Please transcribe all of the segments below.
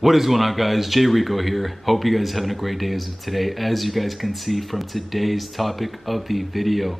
What is going on guys? J Rico here. Hope you guys having a great day as of today. As you guys can see from today's topic of the video,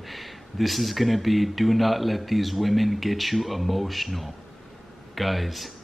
this is gonna be do not let these women get you emotional. Guys,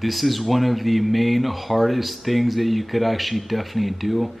this is one of the main hardest things that you could actually definitely do.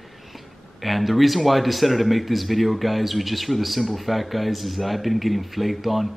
And the reason why I decided to make this video guys was just for the simple fact guys is that I've been getting flaked on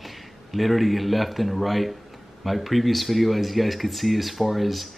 literally left and right. My previous video as you guys could see as far as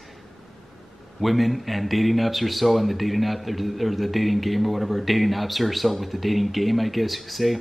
women and dating apps or so and the dating app or the, or the dating game or whatever dating apps or so with the dating game i guess you could say.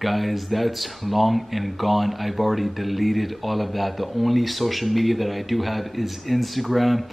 Guys that's long and gone. I've already deleted all of that. The only social media that i do have is instagram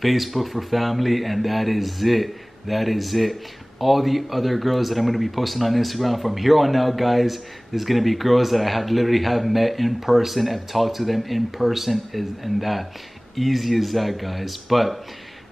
facebook for family and that is it. That is it. All the other girls that i'm going to be posting on instagram from here on out guys is going to be girls that i have literally have met in person have talked to them in person is and that easy as that guys. But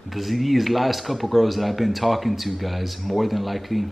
these last couple girls that i've been talking to guys more than likely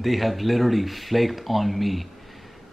they have literally flaked on me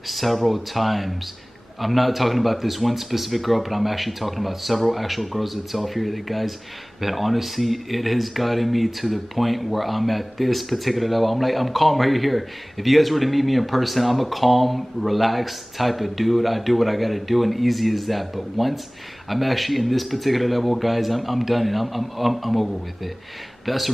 several times I'm not talking about this one specific girl, but I'm actually talking about several actual girls itself here that guys that honestly it has gotten me to the point where I'm at this particular level. I'm like, I'm calm right here. If you guys were to meet me in person, I'm a calm, relaxed type of dude. I do what I gotta do and easy as that. But once I'm actually in this particular level, guys, I'm, I'm done and I'm, I'm, I'm, I'm over with it. That's the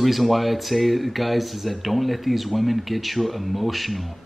reason why I'd say, guys, is that don't let these women get you emotional.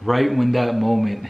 Right when that moment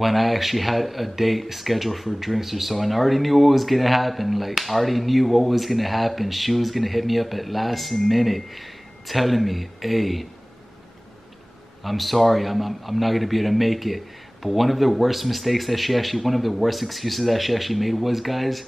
when I actually had a date scheduled for drinks or so and I already knew what was gonna happen like I already knew what was gonna happen. She was gonna hit me up at last minute telling me hey I'm sorry I'm, I'm, I'm not gonna be able to make it. But one of the worst mistakes that she actually one of the worst excuses that she actually made was guys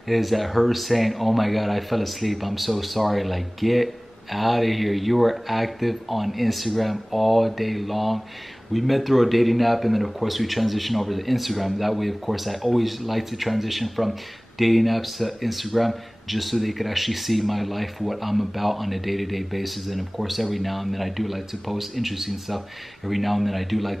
is that her saying oh my god I fell asleep I'm so sorry like get out of here. You were active on Instagram all day long we met through a dating app and then of course we transitioned over to Instagram. That way, of course, I always like to transition from dating apps to Instagram just so they could actually see my life, what I'm about on a day-to-day basis. And of course, every now and then I do like to post interesting stuff. Every now and then I do like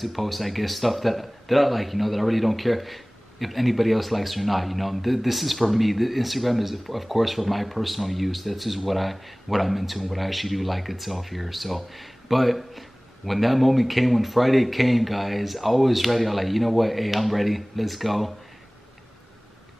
to post, I guess, stuff that, that I like, you know, that I really don't care if anybody else likes or not you know this is for me the instagram is of course for my personal use this is what i what i'm into and what i actually do like itself here so but when that moment came, when Friday came, guys, I was ready. I was like, you know what? Hey, I'm ready. Let's go.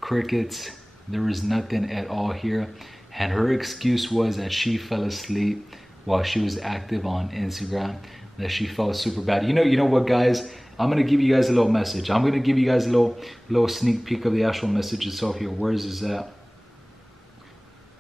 Crickets. There was nothing at all here. And her excuse was that she fell asleep while she was active on Instagram. That she felt super bad. You know, you know what, guys? I'm gonna give you guys a little message. I'm gonna give you guys a little, little sneak peek of the actual message itself here. Where is this at?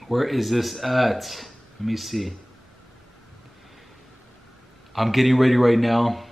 Where is this at? Let me see. I'm getting ready right now.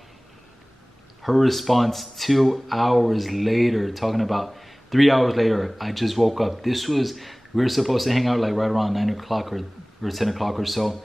Her response two hours later, talking about three hours later, I just woke up. This was, we were supposed to hang out like right around nine o'clock or, or 10 o'clock or so.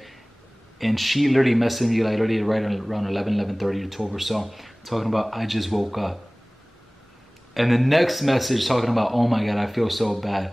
And she literally messaged me like literally right around 11, 11.30 or 12 or so, talking about, I just woke up. And the next message talking about, oh my God, I feel so bad.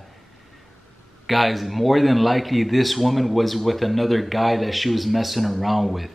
Guys, more than likely this woman was with another guy that she was messing around with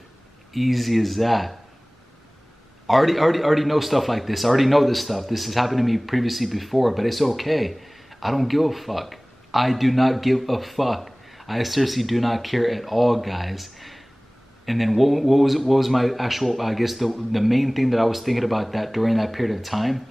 easy as that. already, already, already know stuff like this. I already know this stuff. This has happened to me previously before, but it's okay. I don't give a fuck. I do not give a fuck. I seriously do not care at all, guys. And then what, what was what was my actual? I guess the the main thing that I was thinking about that during that period of time,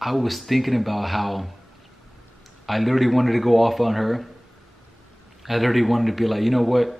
I was thinking about how I literally wanted to go off on her. I literally wanted to be like, you know what?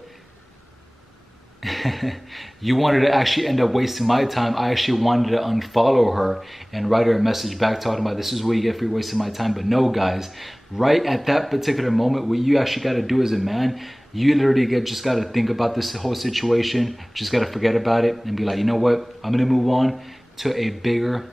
you wanted to actually end up wasting my time. I actually wanted to unfollow her and write her a message back talking about this is what you get for wasting my time. But no, guys, right at that particular moment, what you actually got to do as a man, you literally get just got to think about this whole situation. Just got to forget about it and be like, you know what? I'm going to move on to a bigger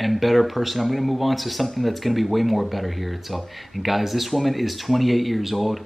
and better person. I'm going to move on to something that's going to be way more better here. So, and guys, this woman is 28 years old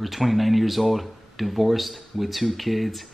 or 29 years old divorced with two kids.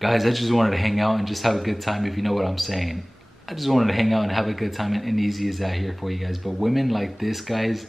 Guys, I just wanted to hang out and just have a good time if you know what I'm saying. I just wanted to hang out and have a good time and, easy as that here for you guys. But women like this, guys,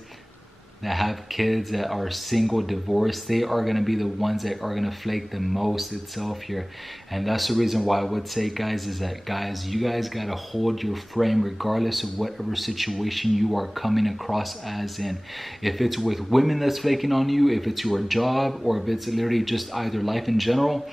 that have kids that are single divorced they are going to be the ones that are going to flake the most itself here. And that's the reason why i would say guys is that guys you guys got to hold your frame regardless of whatever situation you are coming across as in. If it's with women that's flaking on you if it's your job or if it's literally just either life in general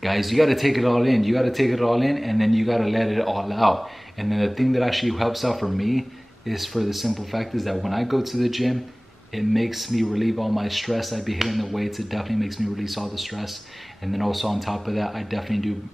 guys you got to take it all in. You got to take it all in and then you got to let it all out. And then the thing that actually helps out for me is for the simple fact is that when I go to the gym, it makes me relieve all my stress. I be hitting the weights. It definitely makes me release all the stress. And then also on top of that, I definitely do,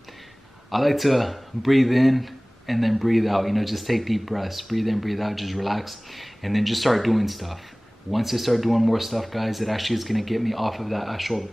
I like to breathe in and then breathe out. You know, just take deep breaths, breathe in, breathe out, just relax. And then just start doing stuff. Once I start doing more stuff, guys, it actually is gonna get me off of that actual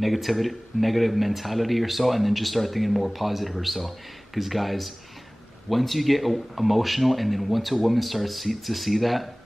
negativity, negative mentality or so, and then just start thinking more positive or so. Because guys, once you get emotional and then once a woman starts to see that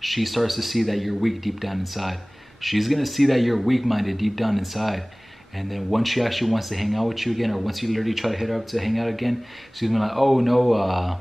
she starts to see that you're weak deep down inside. She's gonna see that you're weak-minded deep down inside. And then once she actually wants to hang out with you again or once you literally try to hit her up to hang out again she's gonna be like oh no uh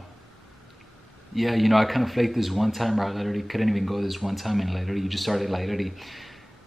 yeah you know i kind of flaked this one time or i literally couldn't even go this one time and literally you just started like literally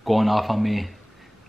going off on me.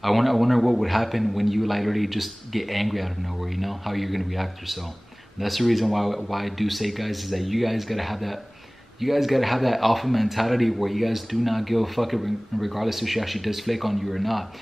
I wonder i wonder what would happen when you like literally just get angry out of nowhere you know how you're gonna react or so that's the reason why why I do say guys is that you guys gotta have that you guys gotta have that alpha mentality where you guys do not give a fuck regardless if she actually does flake on you or not.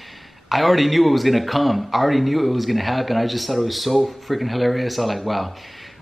I already knew it was gonna come. I already knew it was gonna happen. I just thought it was so freaking hilarious. I was like, wow.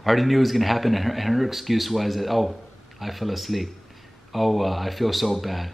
I already knew it was gonna happen. And her, and her excuse was that, oh, I fell asleep. Oh, uh, I feel so bad.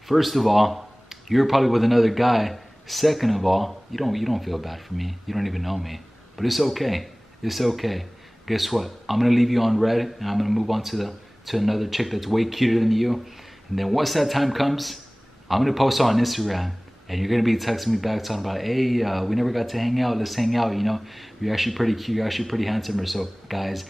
First of all, you're probably with another guy. Second of all, you don't you don't feel bad for me. You don't even know me. But it's okay. It's okay guess what? I'm gonna leave you on read and I'm gonna move on to the to another chick that's way cuter than you. And then once that time comes, I'm gonna post on Instagram and you're gonna be texting me back talking about, hey, uh, we never got to hang out, let's hang out, you know, you're actually pretty cute, you're actually pretty handsome or so. Guys,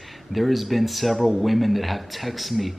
there has been several women that have texted me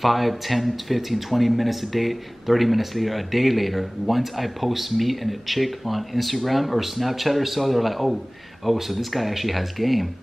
5, 10, 15, 20 minutes a day, 30 minutes later, a day later, once I post me and a chick on Instagram or Snapchat or so, they're like, oh, oh, so this guy actually has game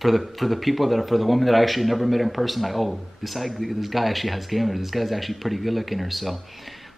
for the for the people that are for the women that I actually never met in person, like oh this guy this guy actually has gamer. This guy's actually pretty good looking or so.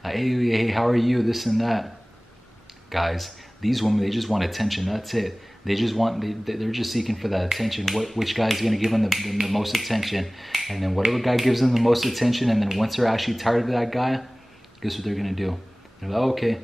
Like, hey hey how are you? This and that. Guys, these women they just want attention. That's it. They just want they they're just seeking for that attention. What which guy's gonna give them the, them the most attention? And then whatever guy gives them the most attention, and then once they're actually tired of that guy, guess what they're gonna do? They're like oh, okay.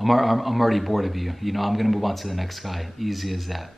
I'm, I'm, I'm already bored of you. You know, I'm gonna move on to the next guy. Easy as that.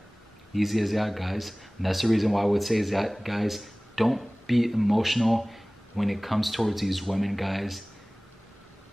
Easy as that, guys. And that's the reason why I would say is that, guys, don't be emotional when it comes towards these women, guys.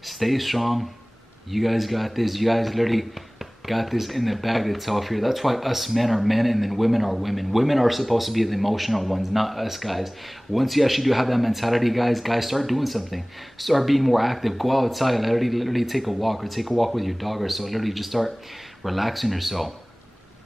Stay strong. You guys got this. You guys literally got this in the bag itself here. That's why us men are men and then women are women. Women are supposed to be the emotional ones, not us guys. Once you actually do have that mentality, guys, guys, start doing something. Start being more active. Go outside. Literally, literally take a walk or take a walk with your dog or so. Literally just start relaxing yourself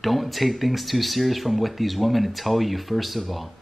don't take things too serious from what these women tell you, first of all.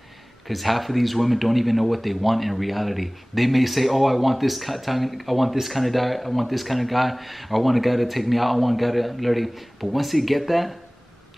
Because half of these women don't even know what they want in reality. They may say, "Oh, I want this kind, I want this kind of guy, I want this kind of guy, I want a guy to take me out, I want a guy to literally." But once they get that,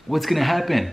what's gonna happen?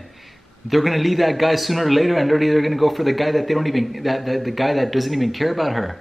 They're gonna leave that guy sooner or later, and literally they're gonna go for the guy that they don't even that, that the guy that doesn't even care about her.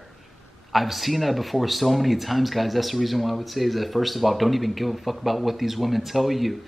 I've seen that before so many times, guys. That's the reason why I would say is that first of all, don't even give a fuck about what these women tell you.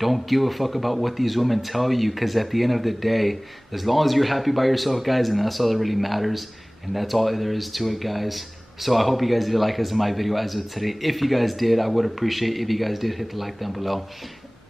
Don't give a fuck about what these women tell you because at the end of the day, as long as you're happy by yourself, guys, and that's all that really matters. And that's all there is to it, guys. So I hope you guys did like us in my video as of today. If you guys did, I would appreciate if you guys did hit the like down below.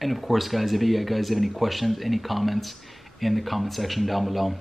And of course, guys, if you guys have any questions, any comments in the comment section down below.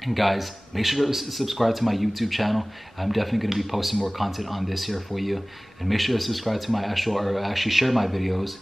And guys, make sure to subscribe to my YouTube channel. I'm definitely gonna be posting more content on this here for you. And make sure to subscribe to my actual, or actually share my videos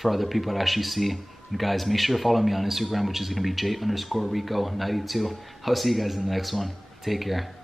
for other people to actually see. And guys, make sure to follow me on Instagram, which is gonna be J underscore Rico 92. I'll see you guys in the next one. Take care.